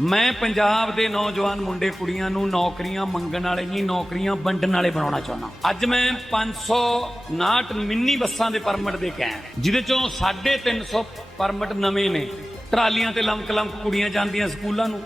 ਮੈਂ ਪੰਜਾਬ ਦੇ ਨੌਜਵਾਨ ਮੁੰਡੇ ਕੁੜੀਆਂ ਨੂੰ ਨੌਕਰੀਆਂ ਮੰਗਣ ਵਾਲੇ ਨਹੀਂ, ਨੌਕਰੀਆਂ ਵੰਡਣ ਵਾਲੇ ਬਣਾਉਣਾ ਚਾਹੁੰਦਾ। ਅੱਜ ਮੈਂ 559 ਮਿੰਨੀ ਬੱਸਾਂ ਦੇ ਪਰਮਿਟ ਦੇ ਕੇ ਆਇਆ। ਜਿਹਦੇ ਚੋਂ 350 ਪਰਮਿਟ ਨਵੇਂ ਨੇ। ਟਰਾਲੀਆਂ ਤੇ ਲੰਮਕ ਲੰਮਕ ਕੁੜੀਆਂ ਜਾਂਦੀਆਂ ਸਕੂਲਾਂ ਨੂੰ।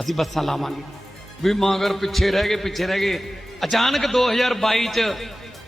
ਅਸੀਂ ਬੱਸਾਂ ਲਾਵਾਂਗੇ। ਵੀ ਮਗਰ ਪਿੱਛੇ ਰਹਿ ਗਏ, ਪਿੱਛੇ ਰਹਿ ਗਏ। ਅਚਾਨਕ 2022 ਚ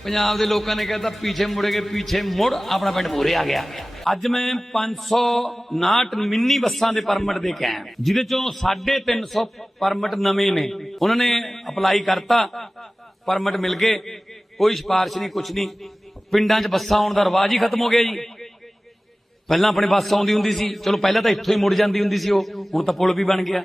ਪੰਜਾਬ ਦੇ ਲੋਕਾਂ ਨੇ ਕਹਿਤਾ, ਪਿੱਛੇ ਮੁੜੇਗੇ ਪਿੱਛੇ ਮੁੜ, ਆਪਣਾ ਪਿੰਡ ਮੂਰੇ ਆ ਗਿਆ। ਅੱਜ ਮੈਂ 559 ਮਿੰਨੀ ਬੱਸਾਂ ਦੇ ਪਰਮਿਟ ਦੇ ਕੇ ਆਇਆ। ਜਿਹਦੇ ਚੋਂ 350 ਪਰਮਿਟ ਨਵੇਂ ਨੇ। ਉਹਨਾਂ ਨੇ ਅਪਲਾਈ ਕਰਤਾ, ਪਰਮਿਟ ਮਿਲ ਗਏ। ਕੋਈ ਸਿਫਾਰਿਸ਼ ਨਹੀਂ, ਕੁਛ ਨਹੀਂ। ਪਿੰਡਾਂ 'ਚ ਬੱਸਾਂ ਆਉਣ ਦਾ ਰਿਵਾਜ ਹੀ ਖਤਮ ਹੋ ਗਿਆ ਜੀ। ਪਹਿਲਾਂ ਆਪਣੇ ਬੱਸ ਆਉਂਦੀ ਹੁੰਦੀ ਸੀ। ਚਲੋ, ਪਹਿਲਾਂ ਤਾਂ ਇੱਥੋਂ ਹੀ ਮੁੜ ਜਾਂਦੀ ਹੁੰਦੀ ਸੀ ਉਹ। ਹੁਣ ਤਾਂ ਪੁਲ ਵੀ ਬਣ ਗਿਆ।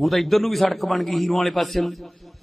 ਹੁਣ ਤਾਂ ਇੱਧਰ ਨੂੰ ਵੀ ਸੜਕ ਬਣ ਗਈ, ਹੀਰੋ ਵਾਲੇ ਪਾਸੇ ਨੂੰ।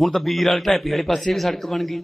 ਹੁਣ ਤਾਂ ਬੀਰ ਵਾਲੇ ਢਾਪੀ ਵਾਲੇ ਪਾਸੇ ਵੀ ਸੜਕ ਬਣ ਗਈ।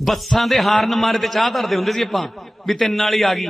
ਬੱਸਾਂ ਦੇ ਹਾਰਨ ਮਾਰੇ ਤੇ ਚਾਹ ਧਰਦੇ ਹੁੰਦੇ ਸੀ ਆਪਾਂ, ਵੀ ਤਿੰਨ ਵਾਲੀ ਆ ਗਈ।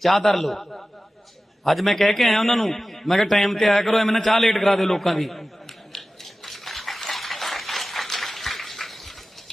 ਚਾਹ ਧਰ ਲਓ। ਅੱਜ ਮੈਂ ਕਹਿ ਕੇ ਆਇਆ ਉਹਨਾਂ ਨੂੰ, ਮੈਂ ਕਿਹਾ ਟਾਈਮ ਤੇ ਆਇਆ ਕਰੋ, ਐਵੇਂ ਨਾ ਚਾਹ ਲੇਟ ਕਰਾ ਦਿਓ ਲੋਕਾਂ ਦੀ।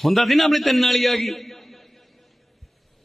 ਹੁੰਦਾ ਸੀ ਨਾ ਆਪਣੀ ਤਿੰਨ ਵਾਲੀ ਆ ਗਈ।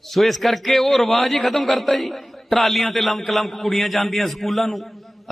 ਸੋ ਇਸ ਕਰਕੇ ਉਹ ਰਿਵਾਜ ਹੀ ਖਤਮ ਕਰਤਾ ਜੀ। ਟਰਾਲੀਆਂ ਤੇ ਲੰਮਕ ਲੰਮਕ ਕੁੜੀਆਂ ਜਾਂਦੀਆਂ ਸਕੂਲਾਂ ਨੂੰ,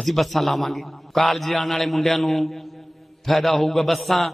ਅਸੀਂ ਬੱਸਾਂ ਲਾਵਾਂਗੇ। ਕਾਲਜ ਆਉਣ ਵਾਲੇ ਮੁੰਡਿਆਂ ਨੂੰ ਫਾਇਦਾ ਹੋਊਗਾ ਬੱਸਾਂ।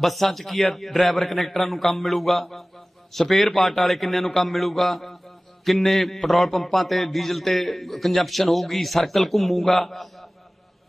ਬੱਸਾਂ 'ਚ ਕੀ ਹੈ ਡਰਾਈਵਰ ਕਨੈਕਟਰਾਂ ਨੂੰ ਕੰਮ ਮਿਲੂਗਾ। ਸਪੇਅਰ ਪਾਰਟ ਵਾਲੇ ਕਿੰਨਿਆਂ ਨੂੰ ਕੰਮ ਮਿਲੂਗਾ? ਕਿੰਨੇ ਪੈਟਰੋਲ ਪੰਪਾਂ ਤੇ, ਡੀਜ਼ਲ ਤੇ ਕੰਜੰਪਸ਼ਨ ਹੋਊਗੀ? ਸਰਕਲ ਘੁੰਮੂਗਾ?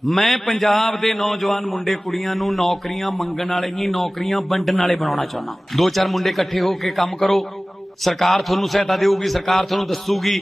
ਮੈਂ ਪੰਜਾਬ ਦੇ ਨੌਜਵਾਨ ਮੁੰਡੇ ਕੁੜੀਆਂ ਨੂੰ ਨੌਕਰੀਆਂ ਮੰਗਣ ਵਾਲੇ ਨਹੀਂ, ਨੌਕਰੀਆਂ ਵੰਡਣ ਵਾਲੇ ਬਣਾਉਣਾ ਚਾਹੁੰਦਾ। ਦੋ ਚਾਰ ਮੁੰਡੇ ਇਕੱਠੇ ਹੋ ਕੇ ਕੰਮ ਕਰੋ। ਸਰਕਾਰ ਤੁਹਾਨੂੰ ਸਹਾਇਤਾ ਦੇਊਗੀ, ਸਰਕਾਰ ਤੁਹਾਨੂੰ ਦੱਸੂਗੀ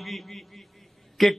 ਕਿ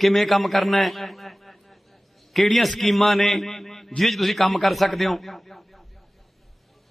ਕਿਵੇਂ ਕੰਮ ਕਰਨਾ ਹੈ, ਕਿਹੜੀਆਂ ਸਕੀਮਾਂ ਨੇ, ਜਿਹਦੇ 'ਚ ਤੁਸੀਂ ਕੰਮ ਕਰ ਸਕਦੇ ਹੋ।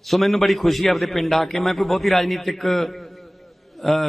ਸੋ ਮੈਨੂੰ ਬੜੀ ਖੁਸ਼ੀ ਹੈ ਆਪਦੇ ਪਿੰਡ ਆ ਕੇ। ਮੈਂ ਕੋਈ ਬਹੁਤੀ ਰਾਜਨੀਤਿਕ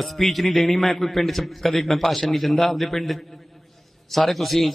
ਸਪੀਚ ਨਹੀਂ ਦੇਣੀ। ਮੈਂ ਕੋਈ ਪਿੰਡ 'ਚ ਕਦੇ ਮੈਂ ਭਾਸ਼ਣ ਨਹੀਂ ਦਿੰਦਾ। ਆਪਦੇ ਪਿੰਡ ਸਾਰੇ ਤੁਸੀਂ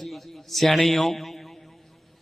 ਸਿਆਣੇ ਹੋ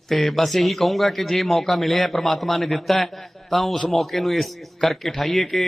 ਤੇ ਬਸ ਇਹੀ ਕਹੂੰਗਾ ਕਿ ਜੇ ਮੌਕਾ ਮਿਲਿਆ ਪ੍ਰਮਾਤਮਾ ਨੇ ਦਿੱਤਾ ਹੈ, ਤਾਂ ਉਸ ਮੌਕੇ ਨੂੰ ਇਸ ਕਰਕੇ ਠਾਈਏ ਕਿ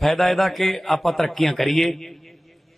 ਫਾਇਦਾ ਇਹਦਾ ਕਿ ਆਪਾਂ ਤਰੱਕੀਆਂ ਕਰੀਏ।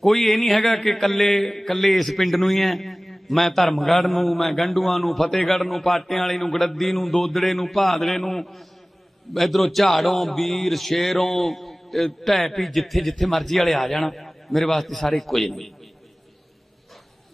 ਕੋਈ ਇਹ ਨਹੀਂ ਹੈਗਾ ਕਿ ਕੱਲੇ ਕੱਲੇ ਇਸ ਪਿੰਡ ਨੂੰ ਹੀ ਹੈ। ਮੈਂ ਧਰਮਗੜ੍ਹ ਨੂੰ, ਮੈਂ ਗੰਡੂਆਂ ਨੂੰ, ਫਤਿਹਗੜ੍ਹ ਨੂੰ, ਪਾਟਿਆਂ ਵਾਲੇ ਨੂੰ, ਗੜੱਦੀ ਨੂੰ ਦੋਦੜੇ ਨੂੰ, ਭਾਦੜੇ ਨੂੰ ਇਧਰੋਂ ਝਾੜੋਂ ਵੀਰ ਸ਼ੇਰੋਂ ਤੇ ਢੈਪੀ ਜਿੱਥੇ ਜਿੱਥੇ ਮਰਜ਼ੀ ਵਾਲੇ ਆ ਜਾਣ। ਮੇਰੇ ਵਾਸਤੇ ਸਾਰੇ ਇੱਕੋ ਜਿਹੇ ਨੇ।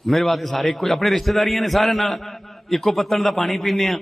ਮੇਰੇ ਵਾਸਤੇ ਸਾਰੇ ਇੱਕੋ ਆਪਣੇ ਰਿਸ਼ਤੇਦਾਰੀਆਂ ਨੇ ਸਾਰਿਆਂ ਨਾਲ ਇੱਕੋ ਪੱਤਣ ਦਾ ਪਾਣੀ ਪੀਂਦੇ ਆ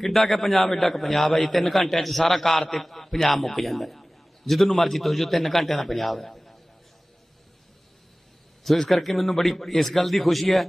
ਕਿੱਡਾ ਕਿ ਪੰਜਾਬ ਐਡਾ ਕਿ ਪੰਜਾਬ ਹੈ ਜੀ। ਤਿੰਨ ਘੰਟਿਆਂ 'ਚ ਸਾਰਾ ਕਾਰ ਤੇ ਪੰਜਾਬ ਮੁੱਕ ਜਾਂਦਾ ਹੈ। ਨੂੰ ਮਰਜ਼ੀ ਤੁਰ ਜਾਓ, ਤਿੰਨ ਘੰਟਿਆਂ ਦਾ ਪੰਜਾਬ ਹੈ। ਸੋ ਇਸ ਕਰਕੇ ਮੈਨੂੰ ਬੜੀ, ਇਸ ਗੱਲ ਦੀ ਖੁਸ਼ੀ ਹੈ।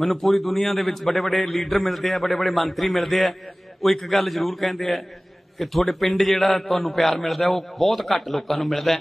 ਮੈਨੂੰ ਪੂਰੀ ਦੁਨੀਆ ਦੇ ਵਿੱਚ ਵੱਡੇ ਵੱਡੇ ਲੀਡਰ ਮਿਲਦੇ ਆ ਵੱਡੇ ਵੱਡੇ ਮੰਤਰੀ ਮਿਲਦੇ ਆ। ਉਹ ਇੱਕ ਗੱਲ ਜ਼ਰੂਰ ਕਹਿੰਦੇ ਆ ਕਿ ਤੁਹਾਡੇ ਪਿੰਡ ਜਿਹੜਾ ਤੁਹਾਨੂੰ ਪਿਆਰ ਮਿਲਦਾ, ਉਹ ਬਹੁਤ ਘੱਟ ਲੋਕਾਂ ਨੂੰ ਮਿਲਦਾ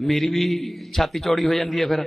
ਮੇਰੀ ਵੀ ਛਾਤੀ ਚੌੜੀ ਹੋ ਜਾਂਦੀ ਹੈ ਫਿਰ।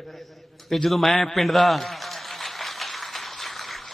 ਤੇ ਜਦੋਂ ਮੈਂ ਪਿੰਡ ਦਾ,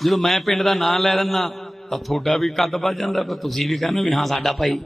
ਜਦੋਂ ਮੈਂ ਪਿੰਡ ਦਾ ਨਾਂ ਲੈ ਦਿੰਦਾ ਤਾਂ ਤੁਹਾਡਾ ਵੀ ਕੱਦ ਵੱਧ ਜਾਂਦਾ ਪਰ ਤੁਸੀਂ ਵੀ ਕਹਿੰਦੇ ਵੀ ਹਾਂ, ਸਾਡਾ ਭਾਈ,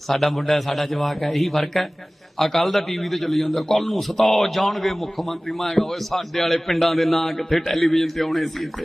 ਸਾਡਾ ਮੁੰਡਾ ਸਾਡਾ ਜਵਾਕ ਹੈ, ਇਹੀ ਫ਼ਰਕ ਹੈ। ਆ ਕੱਲ ਦਾ ਟੀਵੀ ਤੇ ਚੱਲੀ ਜਾਂਦਾ ਕੱਲ ਨੂੰ ਸਤਾਓ ਜਾਣਗੇ ਮੁੱਖ ਮੰਤਰੀ। ਮੈਂ ਕਿਹਾ, ਓਏ ਸਾਡੇ ਵਾਲੇ ਪਿੰਡਾਂ ਦੇ ਨਾਂ ਕਿੱਥੇ ਟੈਲੀਵਿਜ਼ਨ ਤੇ ਆਉਣੇ ਸੀ ਇੱਥੇ?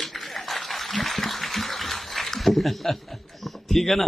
ਠੀਕ ਹੈ ਨਾ?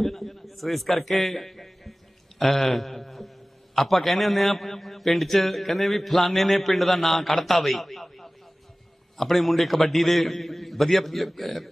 ਸੋ ਇਸ ਕਰਕੇ ਅਹ, ਆਪਾਂ ਕਹਿੰਦੇ ਹੁੰਦੇ ਆ ਪਿੰਡ 'ਚ ਕਹਿੰਦੇ ਵੀ ਫਲਾਣੇ ਨੇ ਪਿੰਡ ਦਾ ਨਾਂ ਕੱਢਤਾ ਬਈ। ਆਪਣੇ ਮੁੰਡੇ ਕਬੱਡੀ ਦੇ ਵਧੀਆ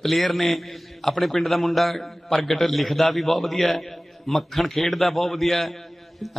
ਪਲੇਅਰ ਨੇ। ਆਪਣੇ ਪਿੰਡ ਦਾ ਮੁੰਡਾ ਪ੍ਰਗਟ ਲਿਖਦਾ ਵੀ ਬਹੁਤ ਵਧੀਆ ਹੈ। ਮੱਖਣ ਖੇਡਦਾ ਬਹੁਤ ਵਧੀਆ ਹੈ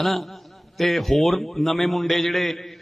ਹਨਾ? ਤੇ ਹੋਰ ਨਵੇਂ ਮੁੰਡੇ ਜਿਹੜੇ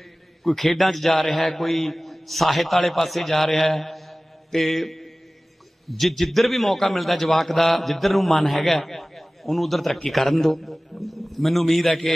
ਕੋਈ ਖੇਡਾਂ 'ਚ ਜਾ ਰਿਹਾ ਹੈ ਕੋਈ ਸਾਹਿਤ ਵਾਲੇ ਪਾਸੇ ਜਾ ਰਿਹਾ ਹੈ ਤੇ ਜੇ ਜਿੱਧਰ ਵੀ ਮੌਕਾ ਮਿਲਦਾ ਜਵਾਕ ਦਾ, ਜਿੱਧਰ ਨੂੰ ਮਨ ਹੈਗਾ, ਉਹਨੂੰ ਉਧਰ ਤਰੱਕੀ ਕਰਨ ਦਿਓ। ਮੈਨੂੰ ਉਮੀਦ ਹੈ ਕਿ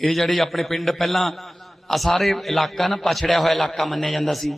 ਇਹ ਜਿਹੜੇ ਆਪਣੇ ਪਿੰਡ ਪਹਿਲਾਂ ਆ ਸਾਰੇ ਇਲਾਕਾ ਨਾ ਪਛੜਿਆ ਹੋਇਆ ਇਲਾਕਾ ਮੰਨਿਆ ਜਾਂਦਾ ਸੀ।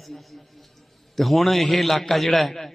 ਤੇ ਹੁਣ ਇਹ ਇਲਾਕਾ ਜਿਹੜਾ ਹੈ,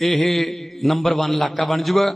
ਇਹ ਨੰਬਰ 1 ਇਲਾਕਾ ਬਣ ਜੂਗਾ।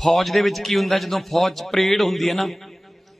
ਫੌਜ ਦੇ ਵਿੱਚ ਕੀ ਹੁੰਦਾ, ਜਦੋਂ ਫੌਜ ਪਰੇਡ ਹੁੰਦੀ ਹੈ ਨਾ,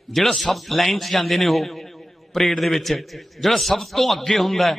ਜਿਹੜਾ ਸਭ ਲਾਈਨ 'ਚ ਜਾਂਦੇ ਨੇ ਉਹ ਪਰੇਡ ਦੇ ਵਿੱਚ, ਜਿਹੜਾ ਸਭ ਤੋਂ ਅੱਗੇ ਹੁੰਦਾ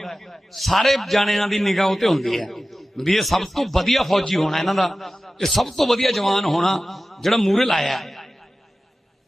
ਸਾਰੇ ਜਾਣਿਆਂ ਦੀ ਨਿਗਾਹ ਉਹ ਤੇ ਹੁੰਦੀ ਹੈ। ਵੀ ਇਹ ਸਭ ਤੋਂ ਵਧੀਆ ਫੌਜੀ ਹੋਣਾ ਇਹਨਾਂ ਦਾ। ਇਹ ਸਭ ਤੋਂ ਵਧੀਆ ਜਵਾਨ ਹੋਣਾ ਜਿਹੜਾ ਮੂਰੇ ਲਾਇਆ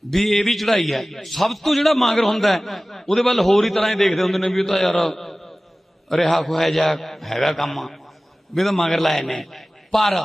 ਵੀ ਇਹ ਵੀ ਚੜਾਈ ਹੈ। ਸਭ ਤੋਂ ਜਿਹੜਾ ਮਾਗਰ ਹੁੰਦਾ ਉਹਦੇ ਵੱਲ ਹੋਰ ਹੀ ਤਰ੍ਹਾਂ ਹੀ ਦੇਖਦੇ ਹੁੰਦੇ ਨੇ ਵੀ ਉਹ ਤਾਂ ਯਾਰ ਰਿਹਾ ਖੋਇਆ ਜਾ, ਹੈਗਾ ਕੰਮ ਵੀ ਤਾਂ ਮਗਰ ਲਾਏ ਨੇ। ਪਰ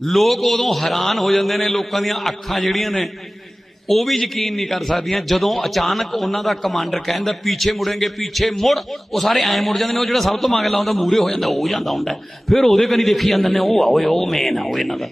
ਲੋਕ ਉਦੋਂ ਹੈਰਾਨ ਹੋ ਜਾਂਦੇ ਨੇ, ਲੋਕਾਂ ਦੀਆਂ ਅੱਖਾਂ ਜਿਹੜੀਆਂ ਨੇ ਉਹ ਵੀ ਯਕੀਨ ਨਹੀਂ ਕਰ ਸਕਦੀਆਂ ਜਦੋਂ ਅਚਾਨਕ ਉਹਨਾਂ ਦਾ ਕਮਾਂਡਰ ਕਹਿੰਦਾ ਪਿੱਛੇ ਮੁੜेंगे ਪਿੱਛੇ ਮੁੜ। ਉਹ ਸਾਰੇ ਐ ਮੁੜ ਜਾਂਦੇ ਨੇ, ਉਹ ਜਿਹੜਾ ਸਭ ਤੋਂ ਮਗਰ ਲਾਉਂਦਾ ਮੂਰੇ ਹੋ ਜਾਂਦਾ, ਉਹ ਜਾਂਦਾ ਹੁੰਦਾ। ਫਿਰ ਉਹਦੇ ਕਨੀ ਦੇਖੀ ਜਾਂਦੇ ਨੇ, ਉਹ ਆ ਉਹ ਮੇਨ ਆ, ਉਹ ਇਹਨਾਂ ਦਾ।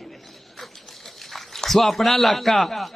ਸੋ ਆਪਣਾ ਇਲਾਕਾ,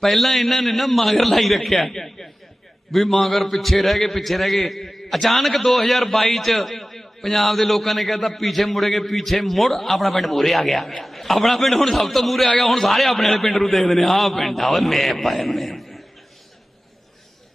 ਪਹਿਲਾਂ ਇਹਨਾਂ ਨੇ ਨਾ ਮਗਰ ਲਾਈ ਰੱਖਿਆ। ਵੀ ਮਗਰ ਪਿੱਛੇ ਰਹਿ ਗਏ, ਪਿੱਛੇ ਰਹਿ ਗਏ। ਅਚਾਨਕ 2022 ਚ ਪੰਜਾਬ ਦੇ ਲੋਕਾਂ ਨੇ ਕਹਿੰਦਾ ਪਿੱਛੇ ਮੁੜੇਗੇ ਪਿੱਛੇ ਮੁੜ ਆਪਣਾ ਪਿੰਡ ਮੂਰੇ ਆ ਗਿਆ। ਆਪਣਾ ਪਿੰਡ ਹੁਣ ਸਭ ਤੋਂ ਮੂਰੇ ਆ ਗਿਆ, ਹੁਣ ਸਾਰੇ ਆਪਣੇ ਵਾਲੇ ਪਿੰਡ ਨੂੰ ਦੇਖਦੇ ਨੇ, ਆਹ ਪਿੰਡ ਆ, ਓਏ ਮੈਂ ਪਾਇਆ ਮੈਂ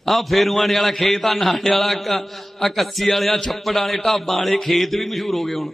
ਆ। ਫੇਰੂਆਣੇ ਵਾਲਾ ਖੇਤ ਆ, ਨਾਲੇ ਵਾਲਾ ਕ- ਆ ਕੱਸੀ ਵਾਲੇ ਆ ਛੱਪੜ ਵਾਲੇ, ਢਾਬਾਂ ਵਾਲੇ, ਖੇਤ ਵੀ ਮਸ਼ਹੂਰ ਹੋ ਗਏ ਹੁਣ।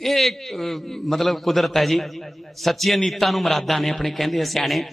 ਇਹ ਮਤਲਬ ਕੁਦਰਤ ਹੈ ਜੀ। ਸੱਚੀਆਂ ਨੀਤਾਂ ਨੂੰ ਮਰਾਦਾਂ ਨੇ ਆਪਣੇ ਕਹਿੰਦੇ ਆ ਸਿਆਣੇ,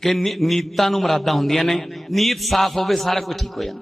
ਕਿ ਨੀਤਾਂ ਨੂੰ ਮਰਾਦਾਂ ਹੁੰਦੀਆਂ ਨੇ, ਨੀਤ ਸਾਫ਼ ਹੋਵੇ, ਸਾਰਾ ਕੁਝ ਠੀਕ ਹੋ ਜਾਂਦਾ।